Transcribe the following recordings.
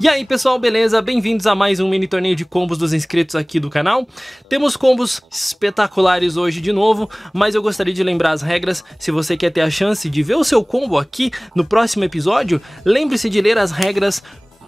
E aí pessoal, beleza? Bem-vindos a mais um mini torneio de combos dos inscritos aqui do canal. Temos combos espetaculares hoje de novo, mas eu gostaria de lembrar as regras. Se você quer ter a chance de ver o seu combo aqui no próximo episódio, lembre-se de ler as regras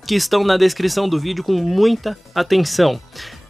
que estão na descrição do vídeo com muita atenção.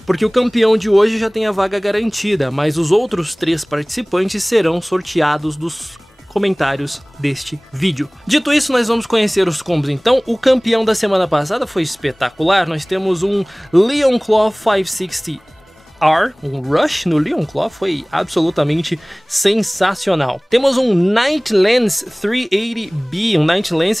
Porque o campeão de hoje já tem a vaga garantida, mas os outros três participantes serão sorteados dos comentários deste vídeo. Dito isso, nós vamos conhecer os combos então. O campeão da semana passada foi espetacular. Nós temos um Leon Claw 560 R, um Rush no Leon Claw foi absolutamente sensacional. Temos um Night Lens 380B, um Night Lens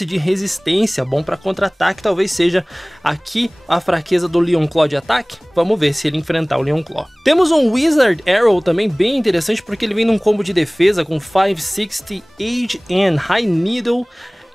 de resistência, bom para contra-ataque, talvez seja aqui a fraqueza do Leon Claw de ataque. Vamos ver se ele enfrentar o Leon Claw. Temos um Wizard Arrow também bem interessante porque ele vem num combo de defesa com 560 Age and High Needle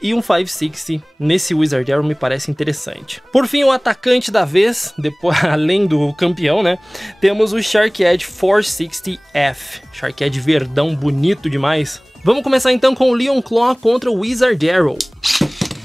e um 560 nesse Wizard Arrow me parece interessante. Por fim, o atacante da vez, depois, além do campeão, né? Temos o Shark Edge 460F. Shark Edge verdão, bonito demais. Vamos começar então com o Leon Claw contra o Wizard Arrow.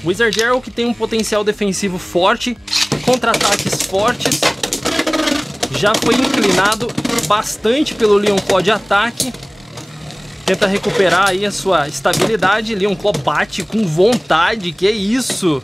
Wizard Arrow que tem um potencial defensivo forte, contra-ataques fortes, já foi inclinado bastante pelo Leon Claw de ataque, Tenta recuperar aí a sua estabilidade. Leon Claw bate com vontade. Que isso?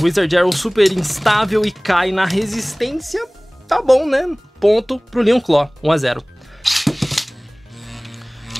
Wizard Arrow super instável e cai na resistência. Tá bom, né? Ponto pro Leon Claw. 1 a 0.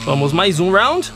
Vamos mais um round.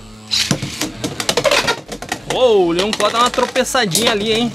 Uou, o Leon Claw dá uma tropeçadinha ali, hein?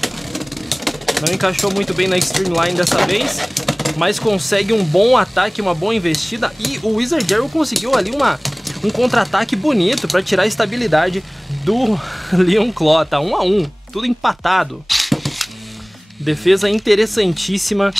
Não encaixou muito bem na Extreme Line dessa vez. Mas consegue um bom ataque, uma boa investida. E o Wizard Arrow conseguiu ali uma um contra-ataque bonito para tirar a estabilidade do Leon Claw, tá 1 a 1, tudo empatado. Defesa interessantíssima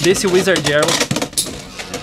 desse Wizard Arrow.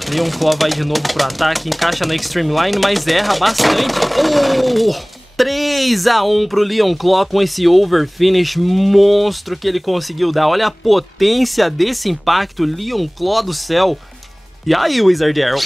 Leon Claw vai de novo pro ataque, encaixa na Extreme Line, mas erra bastante. Oh! 3 a 1 pro Leon Claw com esse over finish monstro que ele conseguiu dar. Olha a potência desse impacto, Leon Claw do céu. E aí, Wizard Arrow?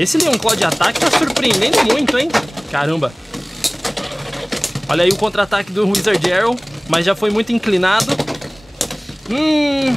Esse Leon Claw de ataque tá surpreendendo muito, hein? Caramba. Olha aí o contra-ataque do Wizard Arrow, mas já foi muito inclinado. Hum,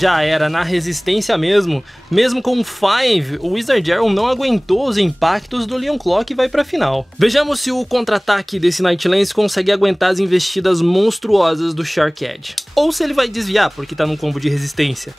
já era, na resistência mesmo. Mesmo com o 5, o Wizard Arrow não aguentou os impactos do Leon Claw que vai pra final. Vejamos se o contra-ataque desse Night Lance consegue aguentar as investidas monstruosas do Shark Edge. Ou se ele vai desviar, porque tá num combo de resistência.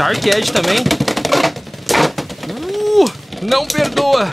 Shark Edge também. Uh, não perdoa.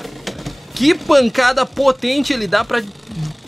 Que pancada potente ele dá pra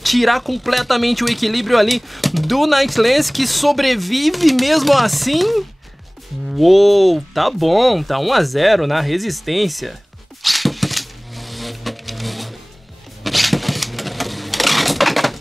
tirar completamente o equilíbrio ali do Night Lance, que sobrevive mesmo assim. Uou, tá bom, tá 1 a 0 na resistência.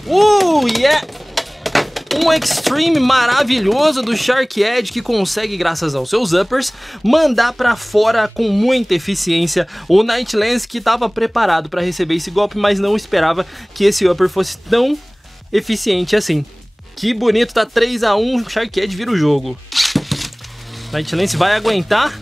Uh, yeah! Um Extreme maravilhoso do Shark Edge que consegue, graças aos seus uppers, mandar para fora com muita eficiência o Night Lance que estava preparado para receber esse golpe, mas não esperava que esse upper fosse tão eficiente assim. Que bonito, tá 3 a 1 Shark Edge vira o jogo. Night Lance vai aguentar.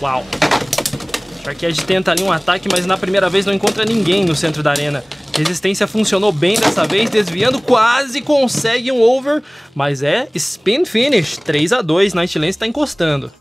Uau. Shark Edge tenta ali um ataque, mas na primeira vez não encontra ninguém no centro da arena. Resistência funcionou bem dessa vez, desviando, quase consegue um over, mas é spin finish, 3 a 2 Night Lance está encostando.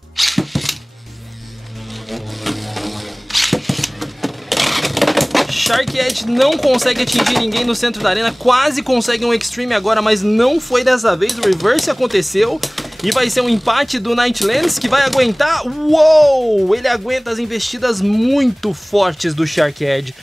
Shark Edge não consegue atingir ninguém no centro da arena, quase consegue um Extreme agora, mas não foi dessa vez, o reverse aconteceu. E vai ser um empate do Nightlands que vai aguentar. Uou! Ele aguenta as investidas muito fortes do Shark Edge.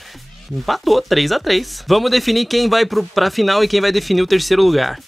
Empatou, 3 a 3 Vamos definir quem vai pro, pra final e quem vai definir o terceiro lugar.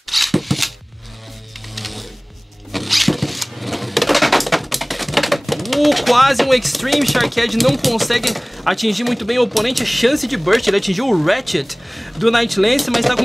Uh, quase um Extreme Sharkhead não consegue atingir muito bem o oponente. A chance de burst, ele atingiu o Ratchet do Night Lance, mas tá com...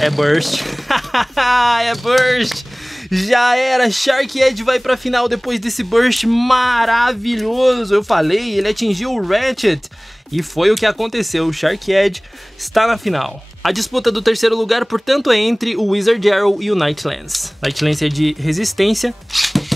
É burst. é burst. Já era, Shark Edge vai pra final depois desse burst maravilhoso. Eu falei, ele atingiu o Ratchet. E foi o que aconteceu, o Shark Edge está na final. A disputa do terceiro lugar, portanto, é entre o Wizard Arrow e o Night Lance. Night é de resistência,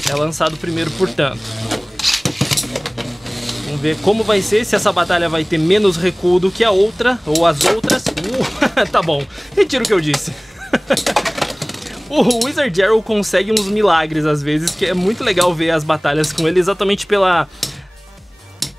é lançado primeiro, portanto. Vamos ver como vai ser, se essa batalha vai ter menos recuo do que a outra, ou as outras. Uh, tá bom, retiro o que eu disse. o Wizard Arrow consegue uns milagres às vezes, que é muito legal ver as batalhas com ele, exatamente pela...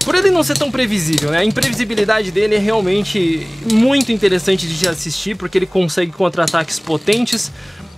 Por ele não ser tão previsível, né? A imprevisibilidade dele é realmente muito interessante de assistir, porque ele consegue contra-ataques potentes.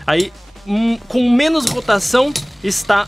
Aí, hum, com menos rotação, está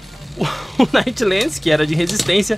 o Night Lance, que era de resistência,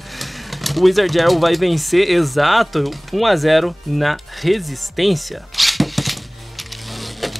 o Wizard Arrow vai vencer, exato, 1 a 0 na resistência.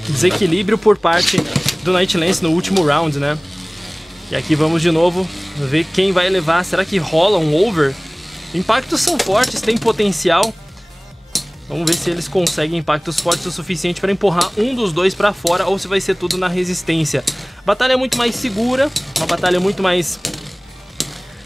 Desequilíbrio por parte do Night Lance no último round, né? E aqui vamos de novo ver quem vai levar. Será que rola um over? Impactos são fortes, tem potencial. Vamos ver se eles conseguem impactos fortes o suficiente para empurrar um dos dois para fora ou se vai ser tudo na resistência. Batalha é muito mais segura, uma batalha muito mais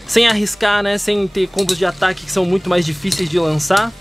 sem arriscar, né? Sem ter combos de ataque que são muito mais difíceis de lançar.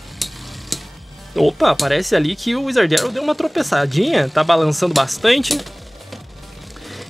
Opa, parece ali que o Wizard Arrow deu uma tropeçadinha, tá balançando bastante.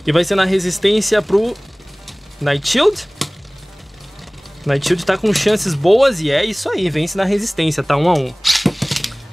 E vai ser na resistência pro Night Shield. Night Shield tá com chances boas e é isso aí, vence na resistência, tá 1 um a 1 um.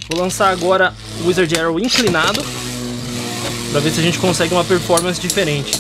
Vou lançar agora o Wizard Arrow inclinado, pra ver se a gente consegue uma performance diferente.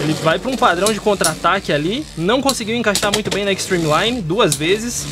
Ele vai para um padrão de contra-ataque ali. Não conseguiu encaixar muito bem na Extreme Line, duas vezes.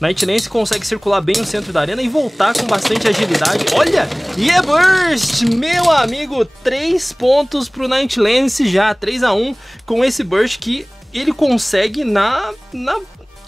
Night Lance consegue circular bem o centro da arena e voltar com bastante agilidade. Olha! E é Burst! Meu amigo, 3 pontos pro Night Lance já, 3 a 1 com esse Burst que ele consegue na, na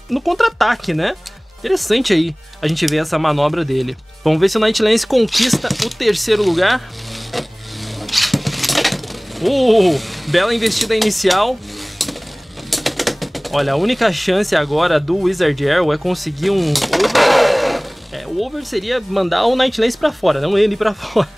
no contra-ataque, né? Interessante aí a gente ver essa manobra dele. Vamos ver se o Night Lance conquista o terceiro lugar. Uh, bela investida inicial. Olha, a única chance agora do Wizard Arrow é conseguir um over. É, o over seria mandar o Night Lance pra fora, não ele pra fora.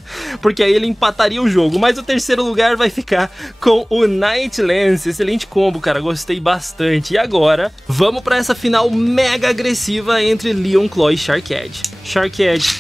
Porque aí ele empataria o jogo. Mas o terceiro lugar vai ficar com o Night Lance. Excelente combo, cara. Gostei bastante. E agora, vamos pra essa final mega agressiva entre Leon Claw e Shark Edge. Shark Edge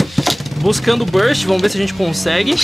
buscando Burst. Vamos ver se a gente consegue.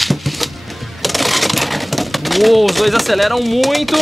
Uou, os dois aceleram muito.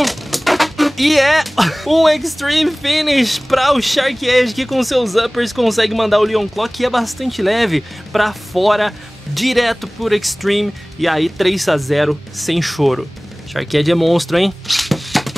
E é um Extreme Finish para o Shark Edge que com seus uppers consegue mandar o Leon Claw que é bastante leve para fora, direto por Extreme e aí 3 a 0 sem choro. Shark Edge é monstro, hein?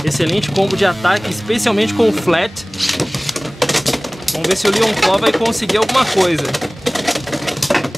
Excelente combo de ataque, especialmente com o Flat. Vamos ver se o Leon Claw vai conseguir alguma coisa.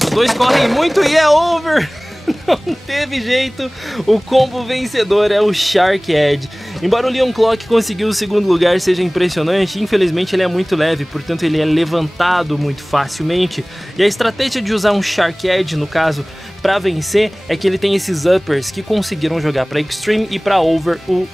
Os dois correm muito e é over! não teve jeito, o combo vencedor é o Shark Edge. Embora o Leon Clock conseguiu o segundo lugar seja impressionante, infelizmente ele é muito leve, portanto ele é levantado muito facilmente. E a estratégia de usar um Shark Edge, no caso, para vencer, é que ele tem esses uppers que conseguiram jogar para Extreme e para Over o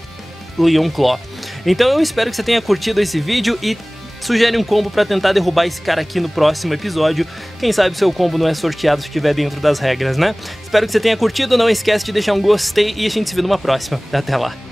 Leon Claw. Então eu espero que você tenha curtido esse vídeo e Sugere um combo para tentar derrubar esse cara aqui no próximo episódio. Quem sabe seu combo não é sorteado se estiver dentro das regras, né? Espero que você tenha curtido, não esquece de deixar um gostei e a gente se vê numa próxima. Até lá!